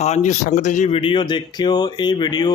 ਹਾਂਜੀ, ਸੰਗਤ ਜੀ ਵੀਡੀਓ ਦੇਖਿਓ। ਇਹ ਵੀਡੀਓ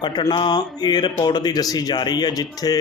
ਪਟਨਾ 에ਅਰਪੋਰਟ ਦੀ ਦੱਸੀ ਜਾ ਰਹੀ ਹੈ, ਜਿੱਥੇ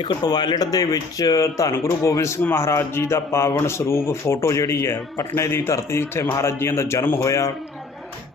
ਇੱਕ ਟਾਇਲਟ ਦੇ ਵਿੱਚ ਧੰਨ ਗੁਰੂ ਗੋਬਿੰਦ ਸਿੰਘ ਮਹਾਰਾਜ ਜੀ ਦਾ ਪਾਵਨ ਸਰੂਪ ਫੋਟੋ ਜਿਹੜੀ ਹੈ, ਪਟਨੇ ਦੀ ਧਰਤੀ ਜਿੱਥੇ ਮਹਾਰਾਜ ਜੀਆਂ ਦਾ ਜਨਮ ਹੋਇਆ।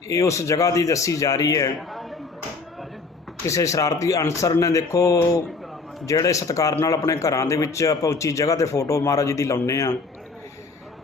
ਇਹ ਉਸ ਜਗ੍ਹਾ ਦੀ ਦੱਸੀ ਜਾ ਰਹੀ ਹੈ। ਕਿਸੇ ਸ਼ਰਾਰਤੀ ਅਨਸਰ ਨੇ ਦੇਖੋ, ਜਿਹੜੇ ਸਤਿਕਾਰ ਨਾਲ ਆਪਣੇ ਘਰਾਂ ਦੇ ਵਿੱਚ ਆਪਾਂ ਉੱਚੀ ਜਗ੍ਹਾ ਤੇ ਫੋਟੋ ਮਹਾਰਾਜ ਜੀ ਦੀ ਲਾਉਂਦੇ ਆ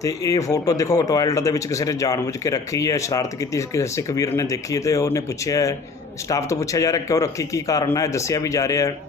ਤੇ ਇਹ ਫੋਟੋ ਦੇਖੋ, ਟਾਇਲਟ ਦੇ ਵਿੱਚ ਕਿਸੇ ਨੇ ਜਾਣਬੁੱਝ ਕੇ ਰੱਖੀ ਹੈ, ਸ਼ਰਾਰਤ ਕੀਤੀ ਕਿਸੇ ਸਿੱਖ ਵੀਰ ਨੇ ਦੇਖੀ ਤੇ ਉਹਨੇ ਪੁੱਛਿਆ, ਸਟਾਫ ਤੋਂ ਪੁੱਛਿਆ ਜਾ ਰਿਹਾ, ਕਿਉਂ ਰੱਖੀ, ਕੀ ਕਾਰਨ ਹੈ, ਦੱਸਿਆ ਵੀ ਜਾ ਰਿਹਾ ਹੈ।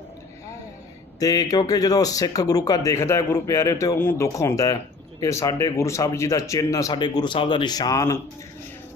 ਤੇ ਕਿਉਂਕਿ ਜਦੋਂ ਸਿੱਖ ਗੁਰੂ ਘਰ ਦੇਖਦਾ ਹੈ, ਗੁਰੂ ਪਿਆਰੇ, ਤੇ ਉਹਨੂੰ ਦੁੱਖ ਹੁੰਦਾ ਹੈ ਕਿ ਸਾਡੇ ਗੁਰੂ ਸਾਹਿਬ ਜੀ ਦਾ ਚਿੰਨ੍ਹ, ਸਾਡੇ ਗੁਰੂ ਸਾਹਿਬ ਦਾ ਨਿਸ਼ਾਨ,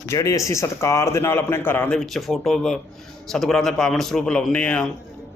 ਜਿਹੜੀ ਅਸੀਂ ਸਤਕਾਰ ਦੇ ਨਾਲ ਆਪਣੇ ਘਰਾਂ ਦੇ ਵਿੱਚ ਫੋਟੋ, ਸਤਿਗੁਰਾਂ ਦਾ ਪਾਵਨ ਸਰੂਪ ਲਾਉਂਦੇ ਆ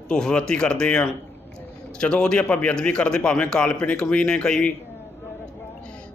ਧੂਫਵਤੀ ਕਰਦੇ ਆ ਜਦੋਂ ਉਹਦੀ ਆਪਾਂ ਬੇਅਦਬੀ ਕਰਦੇ, ਭਾਵੇਂ ਕਾਲਪਨਿਕ ਵੀ ਨੇ ਕਈ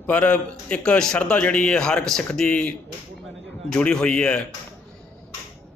ਪਰ ਇੱਕ ਸ਼ਰਧਾ ਜਿਹੜੀ ਹੈ ਹਰ ਇੱਕ ਸਿੱਖ ਦੀ ਜੁੜੀ ਹੋਈ ਹੈ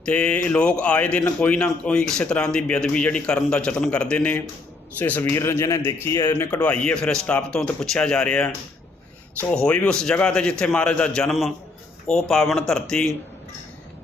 ਤੇ ਲੋਕ ਆਏ ਦਿਨ ਕੋਈ ਨਾ ਕੋਈ ਕਿਸੇ ਤਰ੍ਹਾਂ ਦੀ ਬੇਅਦਬੀ ਜਿਹੜੀ ਕਰਨ ਦਾ ਯਤਨ ਕਰਦੇ ਨੇ। ਸੋ ਇਸ ਵੀਰ ਨੇ ਜਿਹਨੇ ਦੇਖੀ ਹੈ, ਉਹਨੇ ਕਢਵਾਈ ਹੈ, ਫਿਰ ਸਟਾਫ ਤੋਂ ਤੇ ਪੁੱਛਿਆ ਜਾ ਰਿਹਾ ਸੋ ਹੋਈ ਵੀ ਉਸ ਜਗ੍ਹਾ ਤੇ ਜਿੱਥੇ ਮਹਾਰਾਜ ਦਾ ਜਨਮ, ਉਹ ਪਾਵਨ ਧਰਤੀ।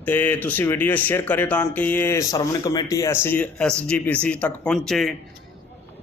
ਤੇ ਤੁਸੀਂ ਵੀਡੀਓ ਸ਼ੇਅਰ ਕਰਿਓ ਤਾਂ ਕਿ ਇਹ ਸ਼੍ਰੋਮਣੀ ਕਮੇਟੀ ਐਸ ਐਸਜੀਪੀਸੀ ਤੱਕ ਪਹੁੰਚੇ।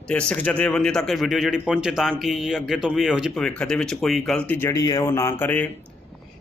ਤੇ ਸਿੱਖ ਜਥੇਬੰਦੀ ਤੱਕ ਇਹ ਵੀਡੀਓ ਜਿਹੜੀ ਪਹੁੰਚੇ ਤਾਂ ਕਿ ਅੱਗੇ ਤੋਂ ਵੀ ਇਹੋ ਜਿਹੀ ਭਵਿੱਖ ਦੇ ਵਿੱਚ ਕੋਈ ਗਲਤੀ ਜਿਹੜੀ ਹੈ ਉਹ ਨਾ ਕਰੇ।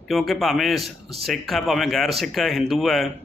ਕਿਉਂਕਿ ਭਾਵੇਂ ਸ- ਸਿੱਖ ਹੈ, ਭਾਵੇਂ ਗੈਰ ਸਿੱਖ ਹੈ, ਹਿੰਦੂ ਹੈ,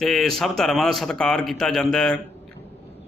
ਤੇ ਸਭ ਧਰਮਾਂ ਦਾ ਸਤਿਕਾਰ ਕੀਤਾ ਜਾਂਦਾ ਹੈ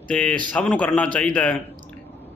ਤੇ ਸਭ ਨੂੰ ਕਰਨਾ ਚਾਹੀਦਾ ਹੈ।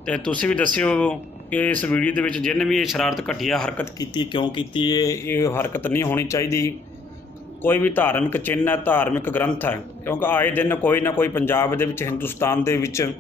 ਤੇ ਤੁਸੀਂ ਵੀ ਦੱਸਿਓ ਕਿ ਇਸ ਵੀਡੀਓ ਦੇ ਵਿੱਚ ਜਿਹਨੇ ਵੀ ਇਹ ਸ਼ਰਾਰਤ ਘਟੀਆ ਹਰਕਤ ਕੀਤੀ, ਕਿਉਂ ਕੀਤੀ ਹੈ ਇਹ ਹਰਕਤ ਨਹੀਂ ਹੋਣੀ ਚਾਹੀਦੀ। ਕੋਈ ਵੀ ਧਾਰਮਿਕ ਚਿੰਨ੍ਹ ਹੈ, ਧਾਰਮਿਕ ਗ੍ਰੰਥ ਹੈ, ਕਿਉਂਕਿ ਆਏ ਦਿਨ ਕੋਈ ਨਾ ਕੋਈ ਪੰਜਾਬ ਦੇ ਵਿੱਚ, ਹਿੰਦੁਸਤਾਨ ਦੇ ਵਿੱਚ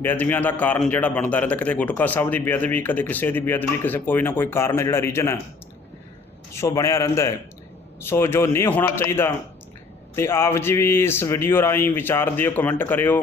ਬੇਅਦਬੀਆਂ ਦਾ ਕਾਰਨ ਜਿਹੜਾ ਬਣਦਾ ਰਹਿੰਦਾ ਕਿਤੇ ਗੁਟਕਾ ਸਾਹਿਬ ਦੀ ਬੇਅਦਬੀ, ਕਦੇ ਕਿਸੇ ਦੀ ਬੇਅਦਬੀ, ਕਿਸੇ ਕੋਈ ਨਾ ਕੋਈ ਕਾਰਨ ਹੈ ਜਿਹੜਾ ਰੀਜਨ ਹੈ, ਸੋ ਬਣਿਆ ਰਹਿੰਦਾ ਹੈ। ਸੋ ਜੋ ਨਹੀਂ ਹੋਣਾ ਚਾਹੀਦਾ, ਤੇ ਆਪ ਜੀ ਵੀ ਇਸ ਵੀਡੀਓ ਰਾਹੀਂ ਵਿਚਾਰ ਦਿਓ ਕਮੈਂਟ ਕਰਿਓ,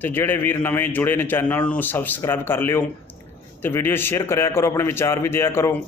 ਤੇ ਜਿਹੜੇ ਵੀਰ ਨਵੇਂ ਜੁੜੇ ਨੇ ਚੈਨਲ ਨੂੰ ਸਬਸਕ੍ਰਾਈਬ ਕਰ ਲਿਓ, ਤੇ ਵੀਡੀਓ ਸ਼ੇਅਰ ਕਰਿਆ ਕਰੋ, ਆਪਣੇ ਵਿਚਾਰ ਵੀ ਦਿਆ ਕਰੋ,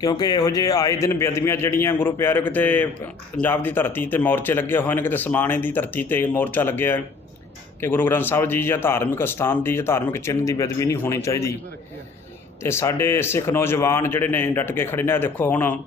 ਕਿਉਂਕਿ ਇਹੋ ਜਿਹੇ ਆਏ ਦਿਨ ਬੇਅਦਬੀਆਂ ਜਿਹੜੀਆਂ ਗੁਰੂ ਪਿਆਰਿਓ ਕਿਤੇ ਪੰਜਾਬ ਦੀ ਧਰਤੀ ਤੇ ਮੋਰਚੇ ਲੱਗੇ ਹੋਏ ਨੇ, ਕਿਤੇ ਸਮਾਣੇ ਦੀ ਧਰਤੀ ਤੇ ਮੋਰਚਾ ਲੱਗਿਆ ਹੈ। ਕਿ ਗੁਰੂ ਗ੍ਰੰਥ ਸਾਹਿਬ ਜੀ ਜਾਂ ਧਾਰਮਿਕ ਸਥਾਨ ਦੀ ਜਾਂ ਧਾਰਮਿਕ ਚਿੰਨ੍ਹ ਦੀ ਬੇਅਦਬੀ ਨਹੀਂ ਹੋਣੀ ਚਾਹੀਦੀ। ਤੇ ਸਾਡੇ ਸਿੱਖ ਨੌਜਵਾਨ ਜਿਹੜੇ ਨੇ ਡਟ ਕੇ ਖੜੇ ਨੇ ਦੇਖੋ ਹੁਣ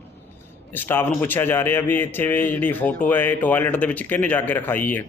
ਸਟਾਫ ਨੂੰ ਪੁੱਛਿਆ ਜਾ ਰਿਹਾ ਵੀ ਇੱਥੇ ਜਿਹੜੀ ਫੋਟੋ ਹੈ, ਇਹ ਟਾਇਲਟ ਦੇ ਵਿੱਚ ਕਿਹਨੇ ਜਾ ਕੇ ਰਖਾਈ ਹੈ?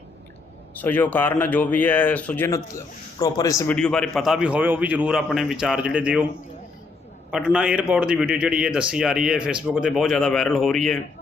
ਸੋ ਜੋ ਕਾਰਨ ਜੋ ਵੀ ਹੈ ਸੋ ਜਿਹਨੂੰ ਪ੍ਰੋਪਰ ਇਸ ਵੀਡੀਓ ਬਾਰੇ ਪਤਾ ਵੀ ਹੋਵੇ, ਉਹ ਵੀ ਜ਼ਰੂਰ ਆਪਣੇ ਵਿਚਾਰ ਜਿਹੜੇ ਦਿਓ। ਪਟਨਾ 에ਅਰਪੋਰਟ ਦੀ ਵੀਡੀਓ ਜਿਹੜੀ ਇਹ ਦੱਸੀ ਜਾ ਰਹੀ ਹੈ ਫੇਸਬੁੱਕ ਤੇ ਬਹੁਤ ਜ਼ਿਆਦਾ ਵਾਇਰਲ ਹੋ ਰਹੀ ਹੈ।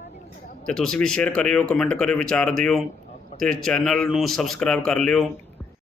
ਤੇ ਤੁਸੀਂ ਵੀ ਸ਼ੇਅਰ ਕਰਿਓ ਕਮੈਂਟ ਕਰਿਓ, ਵਿਚਾਰ ਦਿਓ। ਤੇ ਚੈਨਲ ਨੂੰ ਸਬਸਕ੍ਰਾਈਬ ਕਰ ਲਿਓ।